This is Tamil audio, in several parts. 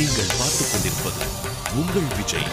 நீங்கள் பார்த்துக் கொண்டிருப்பது உங்கள் விஜய்.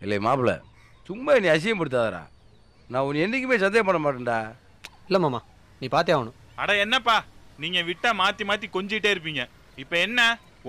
இல்லை மாப்பிள்ள சும்மா நீ அசியப்படுத்தாதடா நான் உன்னை என்றைக்குமே சந்தேகம் பண்ண மாட்டேன்டா. இல்லை மாமா நீ பார்த்தே ஆகணும். அட என்னப்பா நீங்க விட்டா மாத்தி மாத்தி கொஞ்சிட்டே இருப்பீங்க. இப்போ என்ன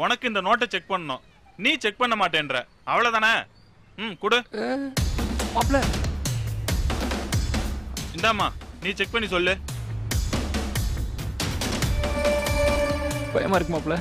உனக்கு இந்த நோட்டை செக் பண்ணணும். நீ செக் பண்ண மாட்டேன்ற. அவ்வளவுதானே? ம் கொடு. மாப்பிள்ள. இந்தாம்மா நீ செக் பண்ணி சொல்லு. பயமாக இருக்குமாப்ல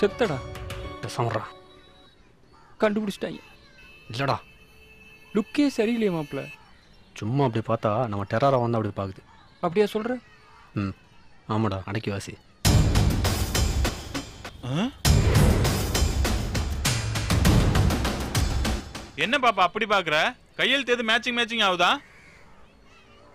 செத்தடா. சமரா. கண்டுபிடிச்சிட்டாங்க. இல்லடா. லுக்கே சரியில்லையே மாப்பிள்ள. சும்மா அப்படி பார்த்தா நம்ம டெரரா வந்து அப்படி பார்க்குது அப்படியா சொல்ற? ம். ஆமாடா அடக்கி வாசி. என்ன பாப்பா அப்படி பாக்குற? கையெழுத்து எது மேட்சிங் மேட்சிங் ஆகுதா?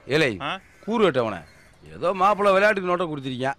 ஏலே? கூறு வெட்டவன ஏதோ மாப்பிள்ளை விளையாட்டுக்கு நோட்டை கொடுத்துருக்கீங்க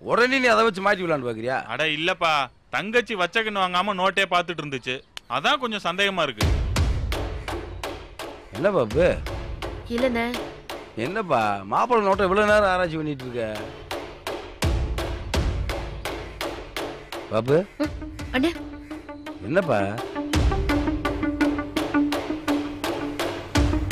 உடனே நீ அதை வச்சு மாட்டி விளையாண்டு பார்க்குறியா அட இல்லப்பா. தங்கச்சி வச்சக்கன்னு வாங்காம நோட்டே பார்த்துட்டு இருந்துச்சு. அதான் கொஞ்சம் சந்தேகமா இருக்கு. என்ன பாப்பு? இல்லண்ணே. என்னப்பா? மாப்பிள்ளை நோட்டை இவ்வளோ நேரம் ஆராய்ச்சி பண்ணிட்டு இருக்க? பாப்பு? அண்ணே. என்னப்பா?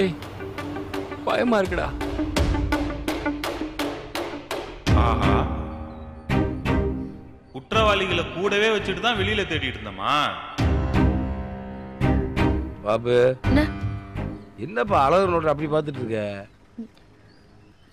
ஏய் பயமா இருக்குடா. ஆஹா. குற்றவாளிகளை கூடவே வச்சுட்டு தான் வெளியில தேடிட்டு இருந்தோமா என்ன? என்னப்பா அழகு நோட்டை அப்படி பார்த்துட்டு இருக்க?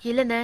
இல்லண்ணே.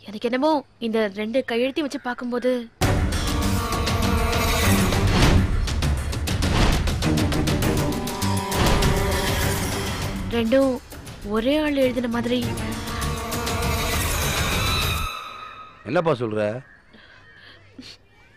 எனக்கு என்னமோ இந்த ரெண்டு கையெழுத்தையும் வச்சு பார்க்கும்போது ரெண்டும் ஒரே ஆள் எழுதின மாதிரி என்னப்பா சொல்ற?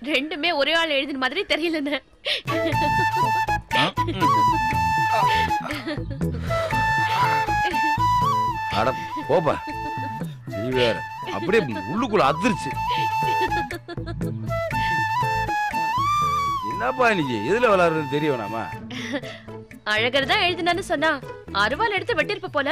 ரெண்டுமே ஒரே ஆள் எழுதின மாதிரி தெரியலண்ணே அட போப்பா. நீ வேற. அப்படியே உள்ளுக்குள்ள அதிர்ச்சு. என்னப்பா நீ? எதுல விளையாடுறது தெரிய வேணாமா? அழகர் தான் எழுதினான்னு சொன்னா அருவாள் எடுத்து வெட்டிருப்ப போல.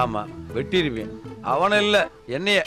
ஆமா வெட்டிருப்பேன் அவன இல்ல என்னைய.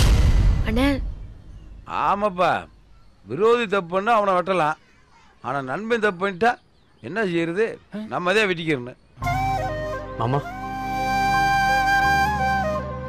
அண்ணே. ஆமாப்பா விரோதி தப்பு பண்ணா அவனை வெட்டலாம். ஆனா நண்பன் தப்பு பண்ணிட்டா என்ன செய்யறது? நம்ம அதே வெட்டிக்கிறன்னு மாமா.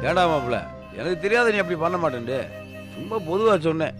ஏடா மாப்பிள எனக்கு தெரியாத நீ அப்படி பண்ண மாட்டேன்டு சும்மா பொதுவா சொன்னேன்.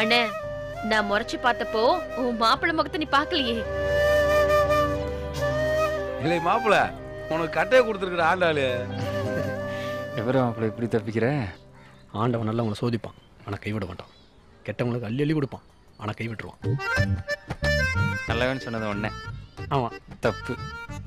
அண்ணே நான் முறைச்சு பார்த்தப்போ உன் மாப்பிள்ளை முகத்தை நீ பார்க்கலையே. இல்லை மாப்பிள உனக்கு கட்டையை கொடுத்துருக்குற ஆண்டாளு. எவரா மாப்பிள்ள இப்படி தப்பிக்கிற? ஆண்டவன் நல்லா உன்னை சோதிப்பான். ஆனால் கைவிட மாட்டான். கெட்டவங்களுக்கு அள்ளி அள்ளி கொடுப்பான். ஆனால் கைவிட்டுருவான். நல்லவன் சொன்னது ஒன்னே ஆமாம் தப்பு.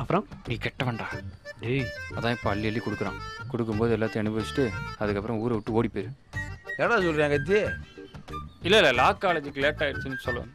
அப்புறம்? நீ கெட்டவன்டா. டேய். அதான் இப்போ அள்ளி அள்ளி கொடுக்குறான். கொடுக்கும்போது எல்லாத்தையும் அனுபவிச்சுட்டு அதுக்கப்புறம் ஊரை விட்டு ஓடி போயிரு. ஏடா சொல்றேன் கத்தி? இல்லை இல்லை லா காலேஜுக்கு லேட் ஆயிடுச்சுன்னு சொல்லுவேன்.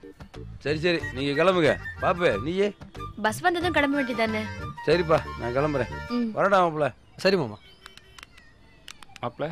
சரி சரி நீங்க கிளம்புங்க. பாப்பு நீயே. பஸ் வந்ததும் கிளம்ப வேண்டியதானே சரிப்பா நான் கிளம்புறேன். வரடா மாப்பிள சரி மாமா. மாப்பிள்ள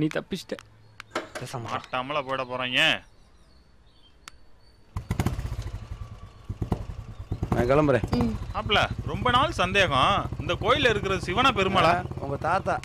நீ தப்பிச்சிட்ட. பேசாம மாட்டாமல போயிட போறாங்க? நான் கிளம்புறேன். ம். மாப்ள ரொம்ப நாள் சந்தேகம். இந்த கோயில்ல இருக்கிற சிவனா பெருமாளா? உங்க தாத்தா.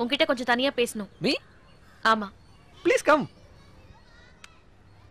உன்கிட்ட கொஞ்சம் தனியா பேசணும். மீ ஆமா. ப்ளீஸ் கம்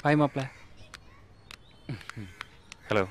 பாய் மாப்பிள்ள ஹலோ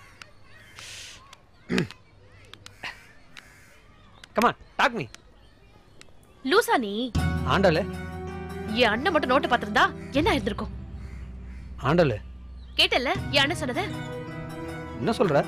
கமா டாக் மீ லூசா நீ ஆண்டாளு என் அண்ணன் மட்டும் நோட்டு பார்த்திருந்தா என்ன இருந்திருக்கும்? ஆண்டாளு கேட்டல என் அண்ணன் சொன்னத? என்ன சொல்ற?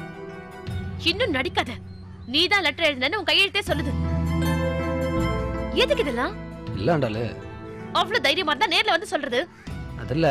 இன்னும் நடிக்காத. நீதான் லெட்டர் எழுதுனன்னு உன் கையெழுத்தே சொல்லுது. எதுக்கு இதெல்லாம்? இல்லாண்டாலே அவ்வளவு தைரியமா இருந்தா நேர்ல வந்து சொல்றது. அதில்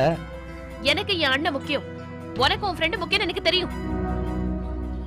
எனக்கு என் அண்ணன் முக்கியம். உனக்கு உன் ஃப்ரெண்டு முக்கியம் எனக்கு தெரியும்.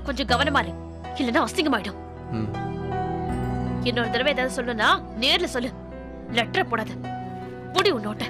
கொஞ்சம் கவனமா இரு. இல்லைன்னா அசிங்கமாயிடும். ம். இன்னொரு தடவை ஏதாவது சொல்லணும்னா நேர்ல சொல்லு. லெட்டர் போடாத. புடி உன்னோட்ட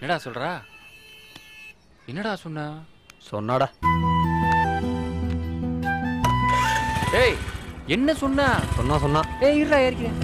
என்னடா சொல்றா? என்னடா சொன்னா? சொன்னாடா. ஏய் என்ன சொன்னா? சொன்னா சொன்னா. ஏய் இருடா ஏறிக்கிறேன்.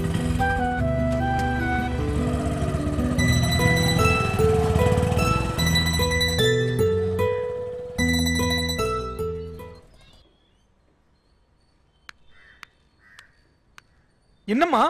என்னம்மா?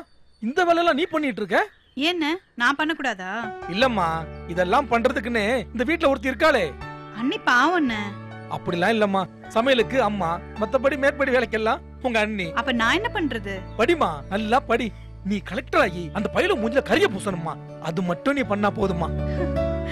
இந்த வேலையெல்லாம் நீ பண்ணிட்டு இருக்க என்ன நான் பண்ணக்கூடாதா? இல்லம்மா இதெல்லாம் பண்றதுக்குன்னு இந்த வீட்ல ஒருத்தி இருக்காளே. அண்ணி பாவம் அப்படிலாம் இல்லம்மா. சமையலுக்கு அம்மா மத்தபடி மேற்படி வேலைக்கெல்லாம் உங்க அண்ணி. அப்ப நான் என்ன பண்றது? படிமா நல்லா படி. நீ கலெக்டர் ஆகி அந்த பையில மூஞ்சில கரிய பூசணுமா அது மட்டும் நீ பண்ணா போதுமா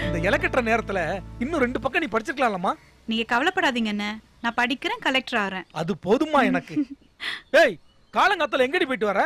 இந்த இலக்கட்டுற நேரத்துல இன்னும் ரெண்டு பக்கம் நீ படிச்சிருக்கலாம்லம்மா. நீங்க கவலைப்படாதீங்க என்ன நான் படிக்கிறேன் கலெக்டர் ஆறேன். அது போதுமா எனக்கு. ஏய் காலங்காத்தால எங்கடி போயிட்டு வர?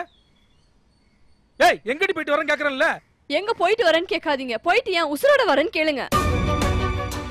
ஏய் எங்கடி போயிட்டு வரேன்னு கேக்குறேன்ல? எங்க போயிட்டு வரேன்னு கேட்காதீங்க. போயிட்டு ஏன் உசுரோட வரேன்னு கேளுங்க.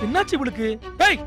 என்னாச்சு இவளுக்கு? ஏய்!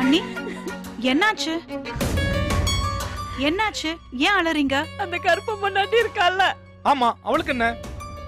அண்ணி என்னாச்சு? என்னாச்சு? ஏன் அலறீங்க? அந்த கருப்ப பொண்டாட்டி இருக்கால ஆமா அவளுக்கு என்ன?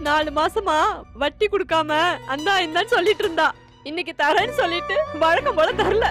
நாலு மாசமா வட்டி கொடுக்காம அந்தா இந்தான்னு சொல்லிட்டு இருந்தா. இன்னைக்கு தரேன்னு சொல்லிட்டு வழக்கம் போல தரல.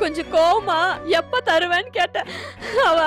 கொஞ்சம் கோவமா எப்ப தருவேன்னு கேட்டேன். அவ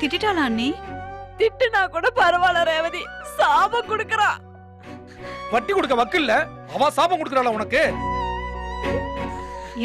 திட்டாளா அண்ணி? திட்டுனா கூட பரவாயில்ல ரேவதி. சாபம் கொடுக்கறா. வட்டி கொடுக்க வக்கில்ல அவ சாபம் கொடுக்கறாளா உனக்கு?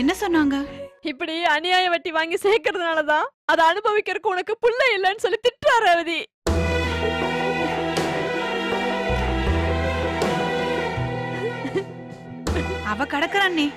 என்ன சொன்னாங்க? இப்படி அநியாய வட்டி வாங்கி சேர்க்கறதுனாலதான் அதை அனுபவிக்கிறதுக்கு உனக்கு புள்ள இல்லைன்னு சொல்லி திட்டுறா ரேவதி. அவ கிடக்குற அண்ணி.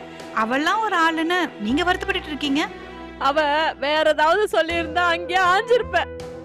அவெல்லாம் ஒரு ஆளுன்னு நீங்க வருத்தப்பட்டுட்டு இருக்கீங்க? அவ வேற ஏதாவது சொல்லியிருந்தா அங்கேயே ஆஞ்சிருப்ப.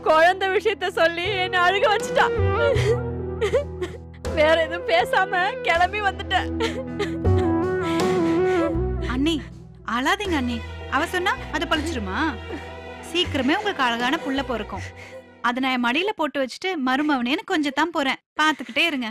குழந்தை விஷயத்த சொல்லி என்ன அழுக வச்சுட்டா. வேற எதுவும் பேசாம கிளம்பி வந்துட்டேன் அண்ணி அழாதீங்க அண்ணி. அவ சொன்னா அது பழிச்சிருமா? சீக்கிரமே உங்களுக்கு அழகான புள்ள பிறக்கும். அதை நான் என் மடியில போட்டு வச்சுட்டு மருமவனேன்னு கொஞ்சம் தான் போறேன். பாத்துக்கிட்டே இருங்க.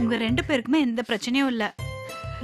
உங்க ரெண்டு பேருக்குமே எந்த பிரச்சனையும் இல்ல.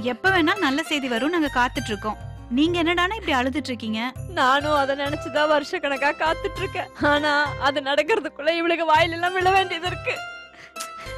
எப்ப வேணா நல்ல செய்தி வரும் நாங்க காத்துட்டு இருக்கோம் நீங்க என்னடானா இப்படி அழுதுட்டு இருக்கீங்க நானும் அதை நினைச்சுதான் வருஷ கணக்கா காத்துட்டு இருக்கேன் ஆனா அது நடக்கிறதுக்குள்ள இவளுக்கு வாயிலெல்லாம் விழ வேண்டியது இருக்கு.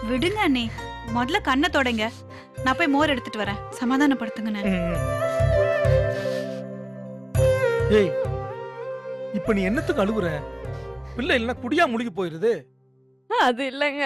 விடுங்க அண்ணி. முதல்ல கண்ணை தொடங்க. நான் போய் மோர் எடுத்துட்டு வரேன். சமாதானப்படுத்துங்கண்ணே. ஏய் இப்ப நீ என்னத்துக்கு அழுகுற? பிள்ளை இல்லைன்னா குடியா முழுகி போயிருது. அது இல்லைங்க.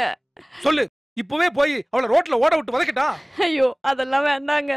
சொல்லு. இப்பவே போய் அவளை ரோட்ல ஓட விட்டு வதக்கிட்டா? ஐயோ அதெல்லாம் வேண்டாங்க.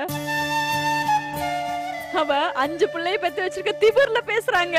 அவ அஞ்சு பிள்ளைய பெத்து வச்சிருக்க திபர்ல பேசுறாங்க.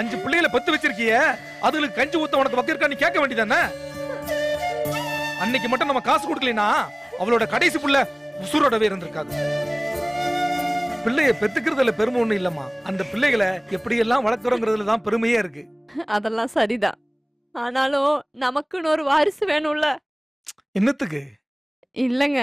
அஞ்சு பிள்ளைகளை பத்து வச்சிருக்கிய அதுகளுக்கு கஞ்சி ஊத்த உனக்கு வக்கிருக்கா நீ கேட்க வேண்டியதானே? அன்னைக்கு மட்டும் நம்ம காசு கொடுக்கலைனா அவளோட கடைசி புள்ள உசுரோடவே இருந்திருக்காது. பிள்ளைய பெத்துக்கிறதுல பெருமை ஒண்ணு இல்லம்மா. அந்த பிள்ளைகளை எப்படி எல்லாம் வளர்க்குறோங்கிறதுல தான் பெருமையே இருக்கு. அதெல்லாம் சரிதான். ஆனாலும் நமக்குன்னு ஒரு வாரிசு வேணும்ல. என்னத்துக்கு? இல்லங்க.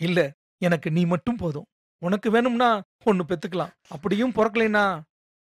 இல்ல. எனக்கு நீ மட்டும் போதும். உனக்கு வேணும்னா ஒண்ணு பெத்துக்கலாம். அப்படியும் பிறக்கலைன்னா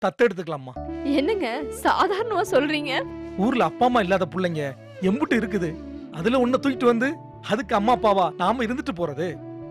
தத்து எடுத்துக்கலாமா என்னங்க? சாதாரணமா சொல்றீங்க? ஊர்ல அப்பா அம்மா இல்லாத பிள்ளைங்க எம்புட்டு இருக்குது. அதுல ஒண்ணு தூக்கிட்டு வந்து அதுக்கு அம்மா அப்பாவா நாம இருந்துட்டு போறது?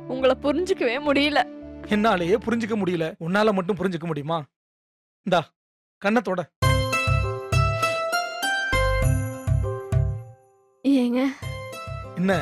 உங்களை புரிஞ்சுக்கவே முடியல. என்னாலேயே புரிஞ்சுக்க முடியல. உன்னால மட்டும் புரிஞ்சுக்க முடியுமா? இந்தா கண்ணத்தோட ஏங்க. என்ன?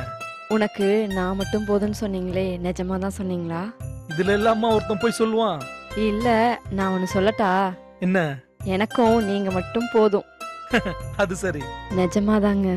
உனக்கு நான் மட்டும் போதும்னு சொன்னீங்களே நிஜமா தான் சொன்னீங்களா? இதுல எல்லாமா ஒருத்தன் போய் சொல்லுவான். இல்ல நான் ஒன்னு சொல்லட்டா? என்ன? எனக்கும் நீங்க மட்டும் போதும். அது சரி. நிஜமாதாங்க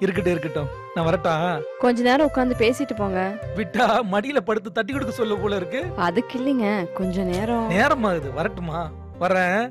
இருக்கட்டும் இருக்கட்டும். நான் வரட்டா? கொஞ்ச நேரம் உட்காந்து பேசிட்டு போங்க. விட்டா மடியில படுத்து தட்டி கொடுக்க சொல்ல போல இருக்கு. அதுக்கு இல்லைங்க கொஞ்ச நேரம். நேரம் ஆகுது வரட்டுமா? வரேன்.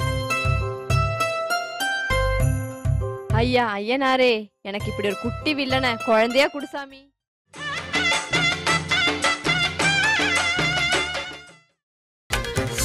ஐயா ஐயனாரே எனக்கு இப்படி ஒரு குட்டி வில்லனை குழந்தையா குடுசாமி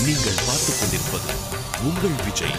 நீங்கள் பார்த்துக் கொண்டிருப்பது உங்கள் விஜய்.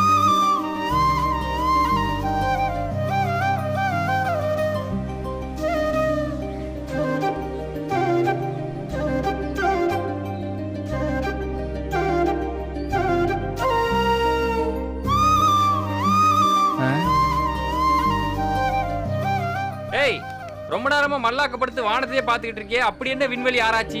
நேரமா மல்லாக்கப்படுத்து வானத்தையே பாத்துக்கிட்டு இருக்கே. அப்படி என்ன விண்வெளி ஆராய்ச்சி?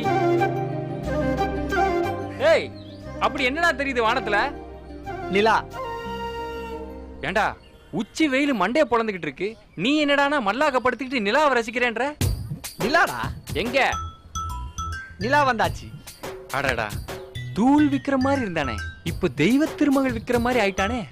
ஏய் அப்படி என்னடா தெரியுது வானத்துல? நிலா. ஏண்டா உச்சி வெயில் மண்டைய பொழந்துகிட்டு இருக்கு. நீ என்னடானா மல்லாக்கப்படுத்திக்கிட்டு நிலாவை ரசிக்கிறேன்ற? நிலாடா? எங்க? நிலா வந்தாச்சு. அடடா தூள் விக்கிற மாதிரி இருந்தானே. இப்ப தெய்வ திருமகள் விக்கிற மாதிரி ஆயிட்டானே.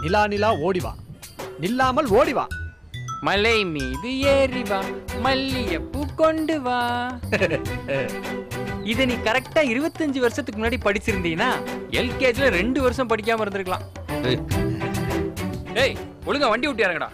நிலா நிலா ஓடி வா. நில்லாமல் ஓடி வா. மலை மீது ஏறி வா மல்லியப்பூ கொண்டு வா. இத நீ கரெக்டா இருபத்தஞ்சு வருஷத்துக்கு முன்னாடி படிச்சிருந்தீங்கன்னா எல்கேஜில ரெண்டு வருஷம் படிக்காம இருந்திருக்கலாம். ஏய் ஒழுங்கா வண்டி விட்டு இறங்கடா.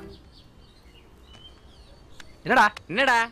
என்னடா? என்னடா?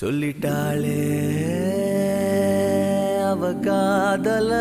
சொல்லிட்டாளே அவ காதல.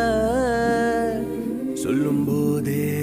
சொல்லும் போதே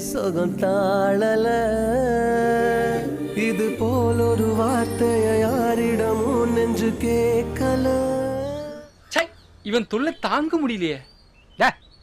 சுகம் தாழல. இது போல் ஒரு வார்த்தைய யாரிடமும் நெஞ்சு கேட்கல. இவன் தொல்லை தாங்க முடியலையே.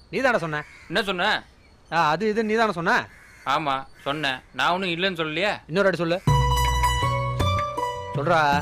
நீ தானே சொன்ன? என்ன சொன்ன? அது இது நீ தானே சொன்ன? ஆமா சொன்னேன் நான் ஒன்றும் இல்லைன்னு சொல்லலையே. இன்னொரு வாட்டி சொல்லு. சொல்றா.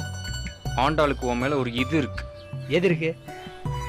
ஆண்டாளுக்கு உன் மேல ஒரு இது இருக்கு. எது இருக்கு?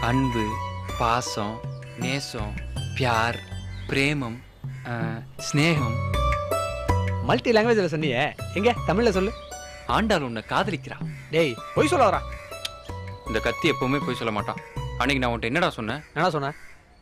அன்பு பாசம் நேசம் பியார் பிரேமம் அஹ், சிநேகம். மல்டி லாங்குவேஜ்ல சொன்னியே. எங்க? தமிழ்ல சொல்லு. ஆண்டாள் உன்னை காதலிக்கிறா. டேய் பொய் சொல்ல வரா இந்த கத்தி எப்பவுமே போய் சொல்ல மாட்டான். அன்னைக்கு நான் உன்ட்ட என்னடா சொன்னேன்? என்ன சொன்ன?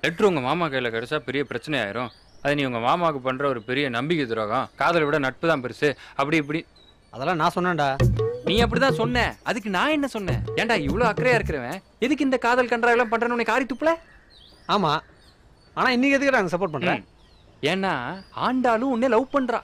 லெட்ரு உங்க மாமா கையில கிடைச்சா பெரிய பிரச்சனை ஆயிரும் அது நீ உங்க மாமாவுக்கு பண்ற ஒரு பெரிய நம்பிக்கை துரோகம். காதலை விட நட்பு தான் பெருசு. அப்படி இப்படி. அதெல்லாம் நான் சொன்னேன்டா. நீ அப்படிதான் சொன்ன. அதுக்கு நான் என்ன சொன்னேன்? ஏன்டா இவ்வளவு அக்கறையா இருக்கிறவன்? எதுக்கு இந்த காதல் கன்றாவெல்லாம் பண்றேன்னு உனக்கு காரி துப்புல? ஆமா. ஆனா இன்னைக்கு எதுக்கு நாங்க சப்போர்ட் பண்றேன் ம். ஏன்னா ஆண்டாளும் உன்னை லவ் பண்றா.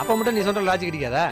அப்ப மட்டும் நீ சொல்ற லாஜிக் கிடைக்காதா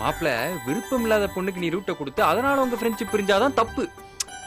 மாப்பிள விருப்பம் இல்லாத பொண்ணுக்கு நீ ரூட்டை கொடுத்து அதனால உங்க ஃப்ரெண்ட்ஷிப் பிரிஞ்சாதான் தப்பு.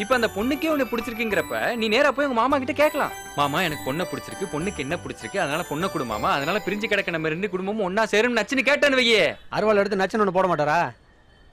இப்ப அந்த பொண்ணுக்கே உன்னை பிடிச்சிருக்குங்கிறப்ப நீ நேரா போய் உங்க மாமா கிட்ட கேட்கலாம். மாமா எனக்கு பொண்ணை பிடிச்சிருக்கு பொண்ணுக்கு என்ன பிடிச்சிருக்கு அதனால பொண்ணை கொடு மாமா அதனால பிரிஞ்சு கிடக்க நம்ம ரெண்டு குடும்பமும் ஒன்னா சேரும் நச்சுன்னு கேட்டேன்னு வையே. அருவாள் எடுத்து நச்சுன்னு ஒண்ணு போட மாட்டாரா?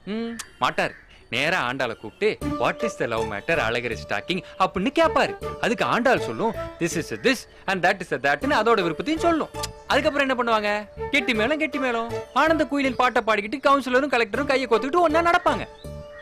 ம் மாட்டார். நேரா ஆண்டாளை கூப்பிட்டு what is the love matter Azhagar is talking அப்படின்னு கேட்பாரு அதுக்கு ஆண்டாள் சொல்லும் this is this and that is தட்னு அதோட விருப்பத்தையும் சொல்லும். அதுக்கப்புறம் என்ன பண்ணுவாங்க? கெட்டி மேளம் கெட்டி மேளம். ஆனந்த குயிலில் பாட்டை பாடிக்கிட்டு கவுன்சிலரும் கலெக்டரும் கையை கொத்துக்கிட்டு ஒன்னா நடப்பாங்க.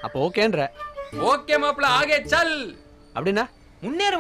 அப்போ ஓகேன்ற. ஓகே மாப்ள ஆகே சல். அப்படின்னா? முன்னேறு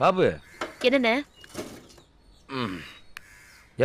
மாப்ள பாபு என்னண்ணே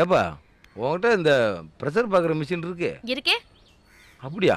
ஏப்பா உன்கிட்ட இந்த ப்ரெஷர் பார்க்குற மிஷின் இருக்கு. இருக்கே. அப்படியா?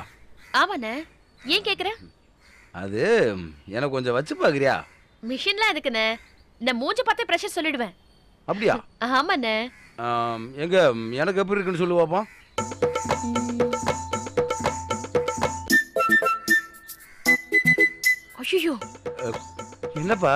ஆமாண்ணே. ஏன் கேக்குற? அது எனக்கு கொஞ்சம் வச்சு பார்க்குறியா மிஷின்லாம் எதுக்குண்ணே? நான் மூஞ்ச பார்த்தே ப்ரெஷர் சொல்லிடுவேன். அப்படியா? ஆமாண்ணே. ஆம், எங்க எனக்கு எப்படி இருக்குன்னு சொல்லு பாப்போம். ஐயோ என்னப்பா?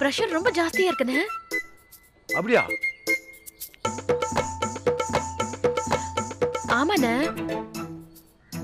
ப்ரெஷர் ரொம்ப ஜாஸ்தியா இருக்குண்ணே அப்படியா? ஆமாண்ணே.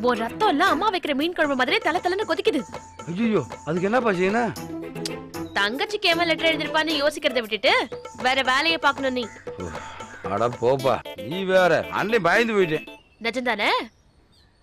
உன் ரத்தம் எல்லாம் அம்மா வைக்கிற மீன் குழம்பு மாதிரி தலை தலைன்னு கொதிக்குது. ஐயோ அதுக்கு என்னப்பா செய்யணும் தங்கச்சிக்கு ஏமா லெட்டர் எழுதிருப்பான்னு யோசிக்கிறத விட்டுட்டு வேற வேலையை பார்க்கணும் நீ. அட போப்பா நீ வேற. அன்னை பயந்து போயிட்டேன். நிஜம்தானே?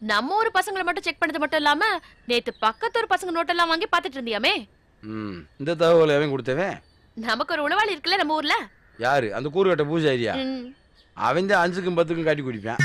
நம்ம ஊர் பசங்களை மட்டும் செக் பண்ணது மட்டும் இல்லாம நேத்து பக்கத்து ஊர் பசங்க நோட்டெல்லாம் வாங்கி பார்த்துட்டு இருந்தியாமே? ம். இந்த தகவல் எவன் கொடுத்தவன்? நமக்கு ஒரு உளவாளி இருக்குல்ல நம்ம ஊர்ல? யாரு? அந்த கூறுகட்ட பூஜாரியா ம். அவன் தான் அஞ்சுக்கும் பத்துக்கும் காட்டி குடிப்பான்.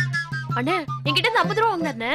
அண்ணே என்கிட்ட இருந்து ஐம்பது ரூபா வாங்கினாருண்ணே.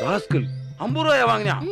ராஸ்கல் ஐம்பது ரூபாயா வாங்கினான்.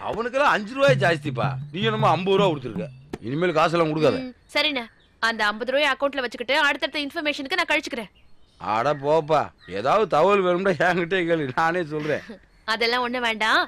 அவனுக்கெல்லாம் அஞ்சு ரூபாய் ஜாஸ்திப்பா. நீ என்னமோ ஐம்பது ரூபா கொடுத்துருக்க. இனிமேல் காசெல்லாம் கொடுக்காத. ம், சரிண்ணே. அந்த ஐம்பது ரூபாய் அக்கௌண்ட்ல வச்சுக்கிட்டு அடுத்தடுத்த இன்ஃபர்மேஷனுக்கு நான் கழிச்சுக்கிறேன். அட போப்பா. ஏதாவது தகவல் வேணும்னா என்கிட்டே கேளு. நானே சொல்றேன். அதெல்லாம் ஒண்ணு வேண்டாம்.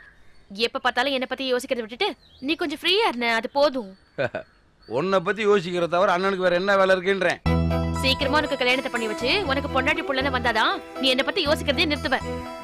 எப்ப பார்த்தாலும் என்ன பத்தி யோசிக்கிறத விட்டுட்டு நீ கொஞ்சம் ஃப்ரீயா இருந்த அது போதும். உன்னை பத்தி யோசிக்கிற தவிர அண்ணனுக்கு வேற என்ன வேலை இருக்குன்றேன். சீக்கிரமா உனக்கு கல்யாணத்தை பண்ணி வச்சு உனக்கு பொண்டாட்டி புள்ளன்னு வந்தாதான் நீ என்ன பத்தி யோசிக்கிறதே நிறுத்துவ.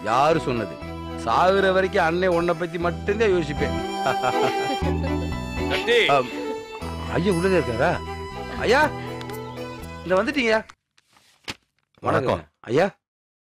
யாரு சொன்னது? சாகுற வரைக்கும் அண்ணன் உன்னை பத்தி மட்டும்தான் யோசிப்பேன். ஐயா உள்ளதே இருக்காரா? ஐயா இந்த வந்துட்டீங்க. வணக்கம். ஐயா.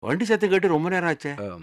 வண்டி சத்தம் கேட்டு ரொம்ப நேரம் ஆச்சே.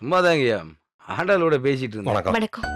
சும்மாதாங்க ஐயா ஆண்டாளோட பேசிட்டு இருந்தேன். வணக்கம்.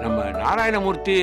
நம்ம நாராயணமூர்த்தி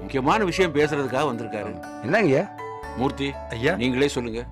முக்கியமான விஷயம் பேசுறதுக்காக வந்திருக்காரு. என்னங்க? மூர்த்தி ஐயா. நீங்களே சொல்லுங்க.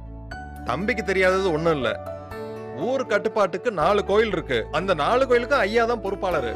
தம்பிக்கு தெரியாதது ஒண்ணும் இல்ல. ஊர் கட்டுப்பாட்டுக்கு நாலு கோயில் இருக்கு. அந்த நாலு கோயிலுக்கும் ஐயா தான் பொறுப்பாளரு.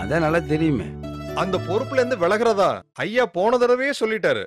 அதான் நல்லா தெரியுமே. அந்த பொறுப்புல இருந்து விலகிறதா ஐயா போன தடவையே சொல்லிட்டாரு.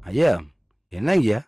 ஐயா என்ன ஐயா?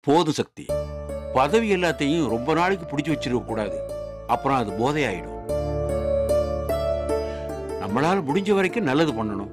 போதும் சக்தி. பதவி எல்லாத்தையும் ரொம்ப நாளைக்கு பிடிச்சி வச்சிருக்க கூடாது. அப்புறம் அது போதையாயிடும். நம்மளால முடிஞ்ச வரைக்கும் நல்லது பண்ணணும்.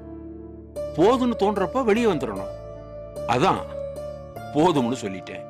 போதும்னு தோன்றப்ப வெளியே வந்துடணும். அதான் போதும்னு சொல்லிட்டேன்.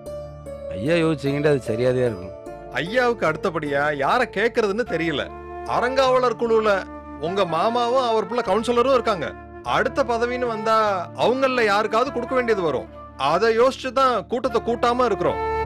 ஐயா யோசிச்சீங்கன்னா அது சரியாதே இருக்கும். ஐயாவுக்கு அடுத்தபடியா யார கேக்குறதுன்னு தெரியல. அறங்காவலர் குழுல உங்க மாமாவும் அவர் பிள்ளை கவுன்சிலரும் இருக்காங்க. அடுத்த பதவின்னு வந்தா அவங்கள யாருக்காவது கொடுக்க வேண்டியது வரும். அதை யோசிச்சு தான் கூட்டத்தை கூட்டாம இருக்கிறோம்.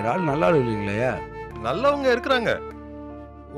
வேற ஆள் நல்லா ஆள் இல்லைங்களா? நல்லவங்க இருக்கிறாங்க.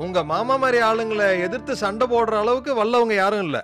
உங்க மாமா மாதிரி ஆளுங்களை எதிர்த்து சண்டை போடுற அளவுக்கு வல்லவங்க யாரும் இல்ல.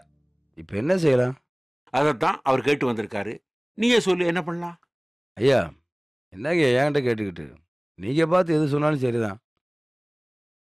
இப்போ என்ன செய்யலாம்? அதைத்தான் அவர் கேட்டு வந்திருக்காரு. நீயே சொல்லு என்ன பண்ணலாம்? ஐயா என்னங்க என்கிட்ட கேட்டுக்கிட்டு? நீங்க பார்த்து எது சொன்னாலும் சரிதான்.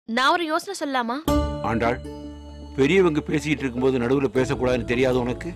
நான் ஒரு யோசனை சொல்லலாமா? ஆண்டாள் பெரியவங்க பேசிக்கிட்டு இருக்கும்போது நடுவில் பேசக்கூடாதுன்னு தெரியாது உனக்கு?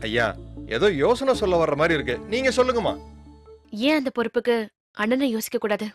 ஐயா ஏதோ யோசனை சொல்ல வர்ற மாதிரி இருக்கு. நீங்க சொல்லுங்கம்மா. ஏன் அந்த பொறுப்புக்கு? அண்ணனை யோசிக்க கூடாது.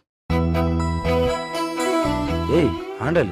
ஏய் ஆண்டல்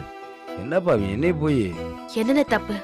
என்னப்பா அவன் என்னை போய்? என்னென்ன தப்பு?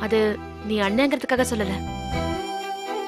அது நீ அண்ணங்கிறதுக்காக சொல்லல.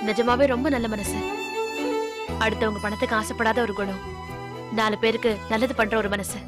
நிஜமாவே ரொம்ப நல்ல மனசு. அடுத்தவங்க பணத்துக்கு ஆசைப்படாத ஒரு குணம். நாலு பேருக்கு நல்லது பண்ற ஒரு மனசு.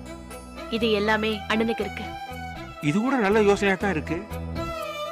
இது எல்லாமே அண்ணனுக்கு இருக்கு. இது கூட நல்ல யோசனையா தான் இருக்கு.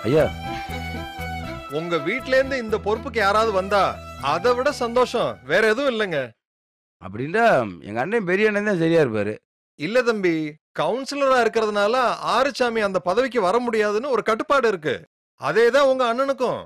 ஐயா. உங்க வீட்ல இருந்து இந்த பொறுப்புக்கு யாராவது வந்தா அதை விட சந்தோஷம். வேற எதுவும் இல்லைங்க. அப்படின்னா எங்க அண்ணன் பெரிய அண்ணன் தான் சரியா இருப்பாரு. இல்ல தம்பி கவுன்சிலரா இருக்கிறதுனால ஆறுசாமி அந்த பதவிக்கு வர முடியாதுன்னு ஒரு கட்டுப்பாடு இருக்கு. அதேதான் உங்க அண்ணனுக்கும்.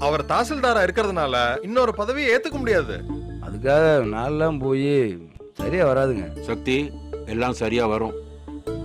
அவர் தாசில்தாரா இருக்கிறதுனால இன்னொரு பதவியை ஏத்துக்க முடியாது. அதுக்காக நான்லாம் போய் சரியா வராதுங்க. சக்தி எல்லாம் சரியா வரும்.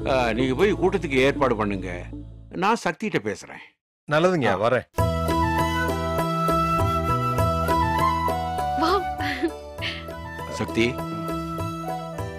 ஆ, நீங்க போய் கூட்டத்துக்கு ஏற்பாடு பண்ணுங்க. நான் சக்திகிட்ட பேசுறேன். நல்லதுங்க வரேன். சக்தி.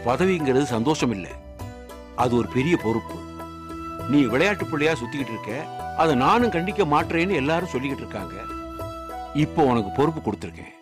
பதவிங்கிறது சந்தோஷம் இல்லை அது ஒரு பெரிய பொறுப்பு. நீ விளையாட்டு பிள்ளையா சுத்திக்கிட்டு இருக்க அதை நானும் கண்டிக்க மாட்டேன்னு எல்லாரும் சொல்லிக்கிட்டு இருக்காங்க. இப்போ உனக்கு பொறுப்பு கொடுத்துருக்கேன்.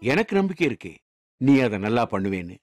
எனக்கு நம்பிக்கை இருக்கு. நீ அதை நல்லா பண்ணுவேன்னு.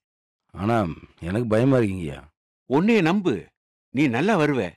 ஆனா எனக்கு பயமா இருக்கீங்கய்யா உன்னைய நம்பு. நீ நல்லா வருவ.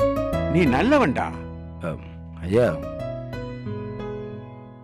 நீ நல்லவன்டா. ஐயா.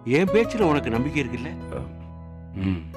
என் பேச்சுல உனக்கு நம்பிக்கை இருக்குல்ல? ம்.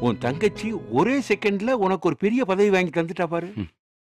உன் தங்கச்சி ஒரே செகண்ட்ல உனக்கு ஒரு பெரிய பதவி வாங்கி தந்துட்டா பாரு.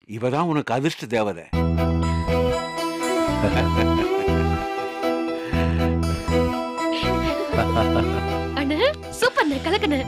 இவதான் உனக்கு அதிர்ஷ்ட தேவதை. அண்ணே சூப்பர்ண்ணே கலக்கண்ணே.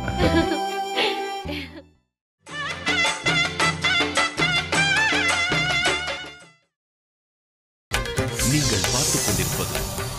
நீங்கள் பார்த்துக் கொண்டிருப்பது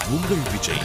உங்கள் விஜய்.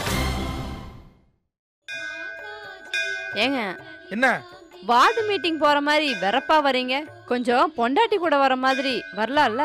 ஏங்க என்ன? வார்டு மீட்டிங் போற மாதிரி வெறப்பா வரீங்க. கொஞ்சம் பொண்டாட்டி கூட வர மாதிரி வரலாம்ல.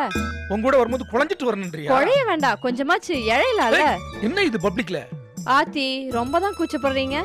உங்க கூட வரும்போது குழஞ்சிட்டு வரணுன்றியா குழைய வேண்டாம் கொஞ்சமாச்சு இழையலாம்ல. என்ன இது பப்ளிக்ல? ஆத்தி ரொம்ப தான் கூச்சப்படுறீங்க.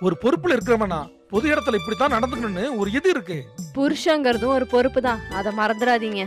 ஒரு பொறுப்புல இருக்கிறவனா பொது இடத்துல இப்படித்தான் நடந்துக்கணும்னு ஒரு இது இருக்கு. புருஷங்கிறதும் ஒரு பொறுப்பு தான் அதை மறந்துடாதீங்க.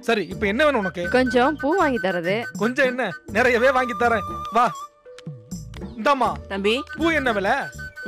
சரி இப்போ என்ன வேணும் உனக்கு? கொஞ்சம் பூ வாங்கி தரது. கொஞ்சம் என்ன? நிறையவே வாங்கி தரேன். வா. இந்தாம்மா. தம்பி. பூ என்ன விலை?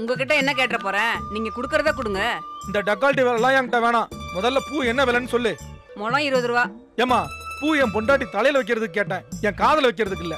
உங்ககிட்ட என்ன கேட்ட போறேன்? நீங்க குடுக்கறத கொடுங்க. இந்த டக்கால்ட்டி வேலைலாம் என்கிட்ட வேணாம். முதல்ல பூ என்ன விலைன்னு சொல்லு. முழம் இருபது ரூபா. ஏமா பூ என் பொண்டாட்டி தலையில வைக்கிறதுக்கு கேட்டேன். என் காதுல வைக்கிறதுக்கு இல்ல.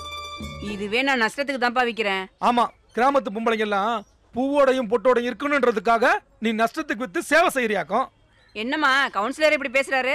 இதுவே நான் நஷ்டத்துக்கு தான்ப்பா விக்கிறேன். ஆமா கிராமத்து பொம்பளைங்க எல்லாம் பூவோடையும் பொட்டோடையும் இருக்கணுன்றதுக்காக நீ நஷ்டத்துக்கு வித்து சேவை செய்யறியாக்கும். என்னம்மா கவுன்சிலர் இப்படி பேசுறாரு?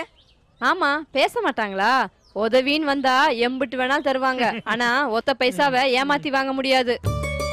ஆமா பேச மாட்டாங்களா? உதவின்னு வந்தா எம்பிட்டு வேணாலும் தருவாங்க. ஆனா ஒத்த பைசாவை ஏமாத்தி வாங்க முடியாது.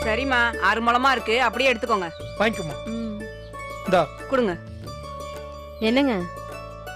சரிம்மா. ஆறு முழமா இருக்கு. அப்படியே எடுத்துக்கோங்க. வாங்கிக்கோமா இந்தா. கொடுங்க. என்னங்க?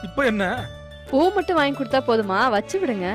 இப்போ என்ன? பூ மட்டும் வாங்கி கொடுத்தா போதுமா? வச்சு விடுங்க.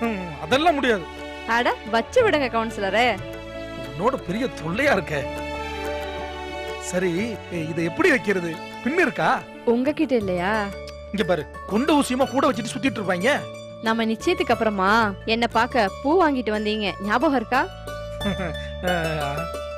ம், அதெல்லாம் முடியாது. அட வச்சு விடுங்க கவுன்சிலரே. உன்னோட பெரிய தொல்லையா இருக்க. சரி ஏய், இதை எப்படி வைக்கிறது? பின் இருக்கா? உங்ககிட்ட இல்லையா? இங்க பாரு கொண்ட ஊசியமா கூட வச்சுட்டு சுத்திட்டு இருப்பாங்க. நம்ம நிச்சயத்துக்கு அப்புறமா என்ன பார்க்க பூ வாங்கிட்டு வந்தீங்க. ஞாபகம் இருக்கா?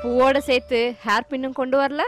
பூவோட சேர்த்து ஹேர் பின்னும் கொண்டு வரல?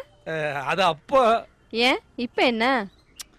அது அப்போ ஏன்? இப்ப என்ன?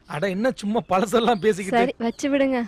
அட என்ன சும்மா பழசெல்லாம் சரி பேசிக்கிட்டு வச்சு விடுங்க.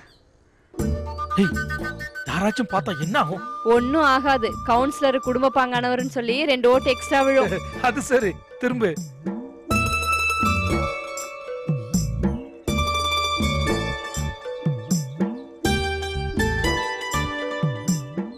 யாராச்சும் பார்த்தா என்ன ஆகும்? ஒன்னும் ஆகாது. கவுன்சிலர் குடும்ப பாங்கானவர்னு சொல்லி ரெண்டு ஓட்டு எக்ஸ்ட்ரா விழும். அது சரி திரும்ப.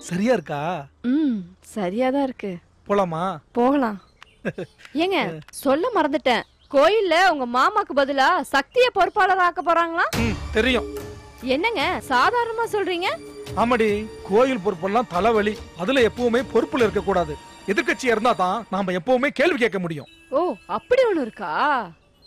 சரியா இருக்கா? ம். சரியாதான் இருக்கு. போலாமா? போகலாம். ஏங்க சொல்ல மறந்துட்டேன். கோயில்ல உங்க மாமாக்கு பதிலா சக்திய பொறுப்பாளர் ஆக்க போறாங்களா? தெரியும். என்னங்க சாதாரணமா சொல்றீங்க? ஆமாடி கோயில் பொறுப்பெல்லாம் தலைவலி. அதுல எப்பவுமே பொறுப்புல இருக்க கூடாது எதிர்க்கட்சியா இருந்தா தான் நாம எப்பவுமே கேள்வி கேட்க முடியும். ஓ அப்படி ஒண்ணு இருக்கா?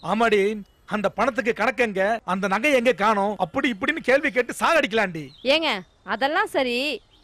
ஆமாடி அந்த பணத்துக்கு கணக்கு எங்க அந்த நகை எங்க காணோம்? அப்படி இப்படின்னு கேள்வி கேட்டு சாகடிக்கலாண்டி. ஏங்க அதெல்லாம் சரி.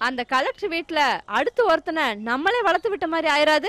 அந்த கலெக்டர் வீட்ல அடுத்து ஒருத்தனை நம்மளே வளர்த்து விட்ட மாதிரி ஆயிராது.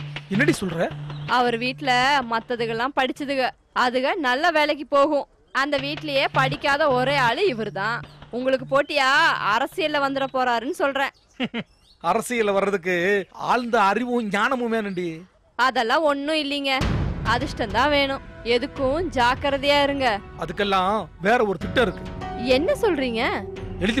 என்னடி சொல்ற? அவர் வீட்ல மத்ததுகெல்லாம் படிச்சதுக அதுக நல்ல வேலைக்கு போகும். அந்த வீட்லயே படிக்காத ஒரே ஆளு இவர்தான். உங்களுக்கு போட்டியா? அரசியல்ல வந்துட போறாருன்னு சொல்றேன். அரசியல்ல வர்றதுக்கு ஆழ்ந்த அறிவும் ஞானமும் வேணும்டி. அதெல்லாம் ஒண்ணும் இல்லைங்க. அதிர்ஷ்டம் தான் வேணும். எதுக்கும் ஜாக்கிரதையா இருங்க. அதுக்கெல்லாம் வேற ஒரு திட்டம் இருக்கு. என்ன சொல்றீங்க? எழுதி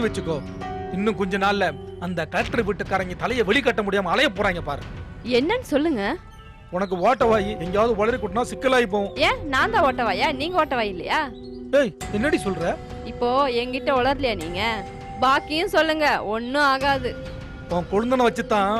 வச்சுக்கோ. இன்னும் கொஞ்ச நாள்ல அந்த கலெக்டர் வீட்டுக்காரங்க தலையை வெளிக்கட்ட முடியாம அலைய போறாங்க பாரு. என்னன்னு சொல்லுங்க. உனக்கு ஓட்டவாயி எங்கேயாவது வளரி கொட்டினா சிக்கலாயி போகும் ஏன் நான் தான் ஓட்டவாயா? நீங்க ஓட்டவாய் இல்லையா? ஏய் என்னடி சொல்ற? இப்போ என்கிட்ட உளரலையா நீங்க? பாக்கியும் சொல்லுங்க ஒண்ணும் ஆகாது. உன் கொழுந்தனை வச்சுதான்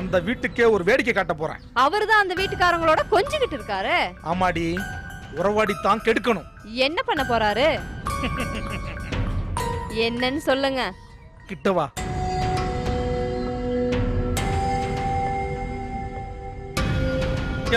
அந்த வீட்டுக்கே ஒரு வேடிக்கை காட்ட போறேன். அவர்தான் அந்த வீட்டுக்காரங்களோட கொஞ்சிக்கிட்டு இருக்காரு. ஆமாடி உறவாடி தான் கெடுக்கணும். என்ன பண்ண போறாரு? என்னன்னு சொல்லுங்க. கிட்டவா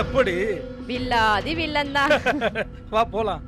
எப்படி? வில்லாதி வில்லன் தான். வா போலாம்.